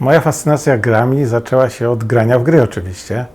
Moja fascynacja grami zaczęła się od grania w gry oczywiście.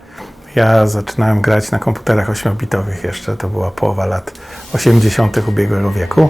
Ja zaczynałem grać na komputerach 8-bitowych jeszcze, to była połowa lat 80. ubiegłego wieku.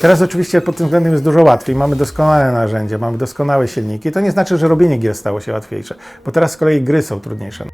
Teraz oczywiście pod tym względem jest dużo łatwiej. Mamy doskonałe narzędzia, mamy doskonałe silniki. To nie znaczy, że robienie gier stało się łatwiejsze, bo teraz z kolei gry są trudniejsze.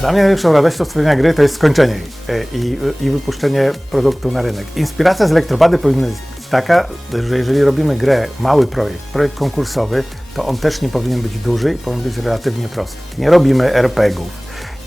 Dla mnie największą radością stworzenia gry to jest skończenie jej e, i, i wypuszczenie produktu na rynek. Inspiracja z elektrobady powinna być taka, że jeżeli robimy grę, mały projekt, projekt konkursowy, to on też nie powinien być duży i powinien być relatywnie prosty. Nie robimy RPG-ów,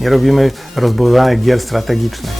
nie robimy rozbudowanych gier strategicznych.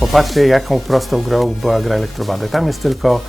Popatrzcie, jaką prostą grą była gra Elektrobady. Tam jest tylko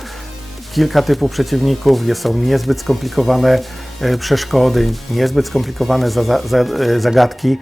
kilka typów przeciwników, są niezbyt skomplikowane e, przeszkody, niezbyt skomplikowane e, zagadki,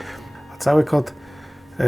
a cały kod e,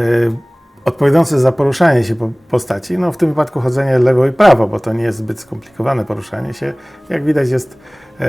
odpowiadający za poruszanie się po postaci, no w tym wypadku chodzenie lewo i prawo, bo to nie jest zbyt skomplikowane poruszanie się, jak widać jest, e,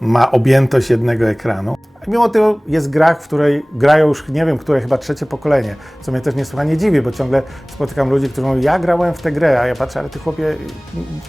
ma objętość jednego ekranu. Mimo to jest gra, w której grają już nie wiem, które chyba trzecie pokolenie, co mnie też niesłychanie dziwi, bo ciągle spotykam ludzi, którzy mówią, ja grałem w tę grę, a ja patrzę, ale ty chłopie,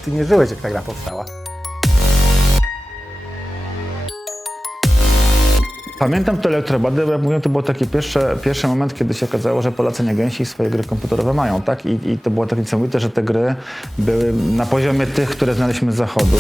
ty nie żyłeś, jak ta gra powstała. Pamiętam te elektrobady, bo jak mówiłem, to był taki pierwszy, pierwszy moment, kiedy się okazało, że Polacy nie gęsi swoje gry komputerowe mają, tak? I, I to było tak niesamowite, że te gry były na poziomie tych, które znaliśmy z zachodu.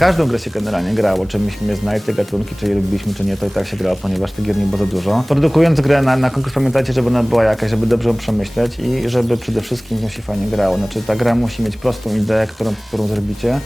Każdą grę się generalnie grało, czy myśmy znali te gatunki, czy je lubiliśmy, czy nie, to i tak się grało, ponieważ tych gier nie było za dużo. Produkując grę na, na konkurs, pamiętajcie, żeby ona była jakaś, żeby dobrze ją przemyśleć i żeby przede wszystkim z nią się fajnie grało. Znaczy ta gra musi mieć prostą ideę, którą, którą zrobicie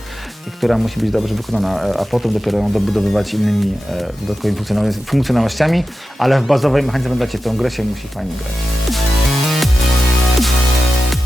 i która musi być dobrze wykonana, e, a potem dopiero ją dobudowywać innymi e, dodatkowymi funkcjonalności- funkcjonalnościami, ale w bazowej mechanice pamiętajcie, tą grę się musi fajnie grać.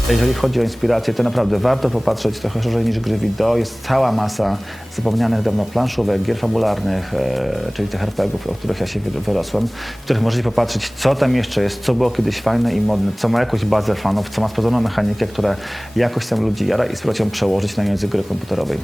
Jeżeli chodzi o inspirację, to naprawdę warto popatrzeć trochę szerzej niż gry wideo. Jest cała masa zapomnianych dawno planszówek, gier fabularnych, e, czyli tych RPGów, o których ja się wy- wyrosłem, w których możecie popatrzeć, co tam jeszcze jest, co było kiedyś fajne i modne, co ma jakąś bazę fanów, co ma sprawdzoną mechanikę, która jakoś tam ludzi jara i spróbować ją przełożyć na język gry komputerowej.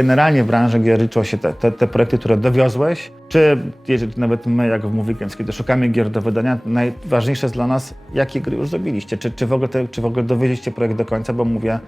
Generalnie w branży gier liczą się te, te, te projekty, które dowiozłeś, czy jeżeli nawet my, jak w Movie Games, kiedy szukamy gier do wydania, najważniejsze jest dla nas, jakie gry już zrobiliście, czy, czy, w, ogóle te, czy w ogóle dowieźliście projekt do końca, bo mówię,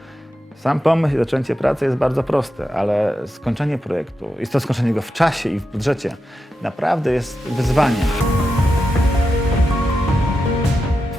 sam pomysł i zaczęcie pracy jest bardzo prosty, ale skończenie projektu, jest to skończenie go w czasie i w budżecie, naprawdę jest wyzwaniem.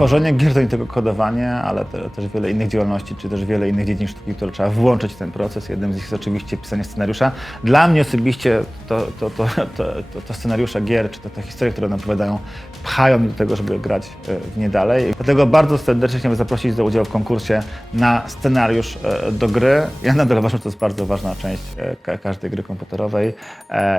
Tworzenie gier to nie tylko kodowanie, ale te, też wiele innych działalności, czy też wiele innych dziedzin sztuki, które trzeba włączyć w ten proces. Jednym z nich jest oczywiście pisanie scenariusza. Dla mnie osobiście to, to, to, to, to, to scenariusze gier, czy te historie, które one opowiadają, pchają mnie do tego, żeby grać e, w nie dalej. Dlatego bardzo serdecznie chciałbym zaprosić do udziału w konkursie na scenariusz e, do gry. Ja nadal uważam, że to jest bardzo ważna część e, ka- każdej gry komputerowej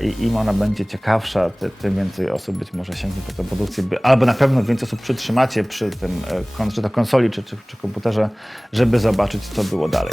i im ona będzie ciekawsza, ty- tym więcej osób być może sięgnie po tę produkcję, albo na pewno więcej osób przytrzymacie przy tym, e, czy to konsoli, czy, czy, czy komputerze, żeby zobaczyć, co było dalej.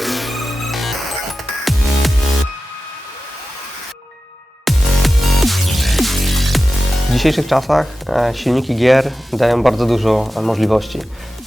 W dzisiejszych czasach e, silniki gier dają bardzo dużo e, możliwości.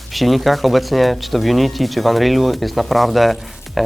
W silnikach obecnie, czy to w Unity, czy w Unrealu, jest naprawdę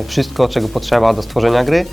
wszystko, czego potrzeba do stworzenia gry.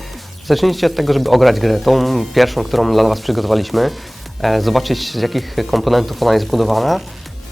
Zacznijcie od tego, żeby ograć grę, tą pierwszą, którą dla Was przygotowaliśmy, zobaczyć z jakich komponentów ona jest zbudowana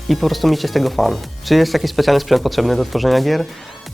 i po prostu miejcie z tego fan. Czy jest jakiś specjalny sprzęt potrzebny do tworzenia gier?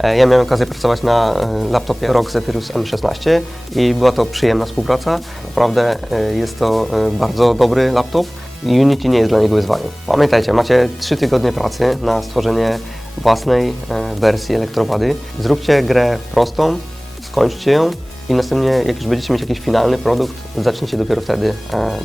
E, Ja miałem okazję pracować na e, laptopie ROG Zephyrus M16 i była to przyjemna współpraca. Naprawdę e, jest to bardzo dobry laptop Unity nie jest dla niego wyzwaniem. Pamiętajcie, macie 3 tygodnie pracy na stworzenie własnej wersji elektrowady. Zróbcie grę prostą, skończcie ją i następnie, jak już będziecie mieć jakiś finalny produkt, zacznijcie dopiero wtedy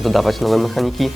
dodawać nowe mechaniki.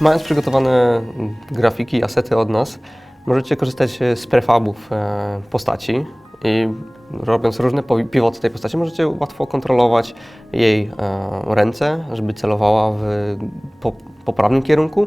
Mając przygotowane grafiki, asety od nas, możecie korzystać e, z prefabów e, postaci i robiąc różne pivoty tej postaci, możecie łatwo kontrolować jej e, ręce, żeby celowała w po, poprawnym kierunku,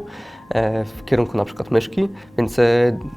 w kierunku na przykład myszki, więc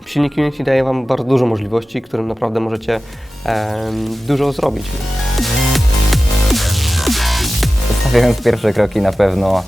silnik Unity daje Wam bardzo dużo możliwości, którym naprawdę możecie dużo zrobić. Stawiając pierwsze kroki na pewno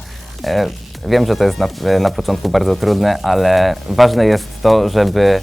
wiem, że to jest na, na początku bardzo trudne, ale ważne jest to, żeby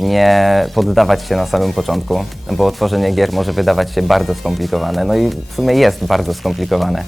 nie poddawać się na samym początku, bo tworzenie gier może wydawać się bardzo skomplikowane, no i w sumie jest bardzo skomplikowane.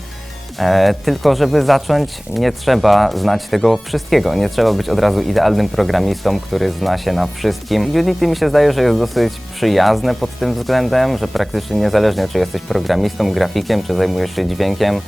E, tylko żeby zacząć, nie trzeba znać tego wszystkiego. Nie trzeba być od razu idealnym programistą, który zna się na wszystkim. Unity mi się zdaje, że jest dosyć przyjazne pod tym względem, że praktycznie niezależnie czy jesteś programistą, grafikiem, czy zajmujesz się dźwiękiem,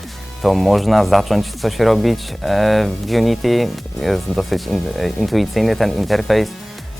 to można zacząć coś robić e, w Unity. Jest dosyć e, intuicyjny ten interfejs.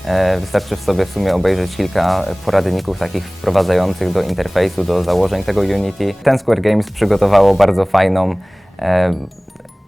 E, Wystarczy w sobie w sumie obejrzeć kilka poradników takich wprowadzających do interfejsu, do założeń tego Unity. Ten Square Games przygotowało bardzo fajną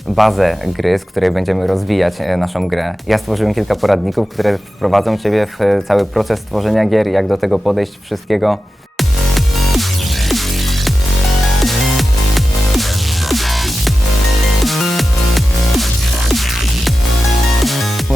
bazę gry, z której będziemy rozwijać naszą grę. Ja stworzyłem kilka poradników, które wprowadzą Ciebie w cały proces tworzenia gier, jak do tego podejść, wszystkiego.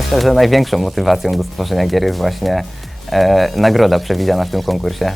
Myślę, że największą motywacją do stworzenia gier jest właśnie e, nagroda przewidziana w tym konkursie.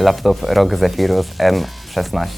Laptop ROG Zephyrus M16,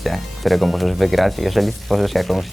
którego możesz wygrać, jeżeli stworzysz jakąś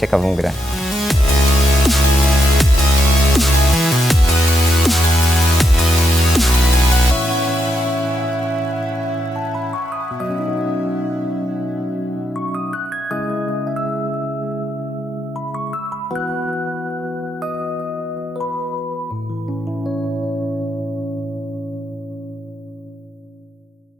ciekawą grę.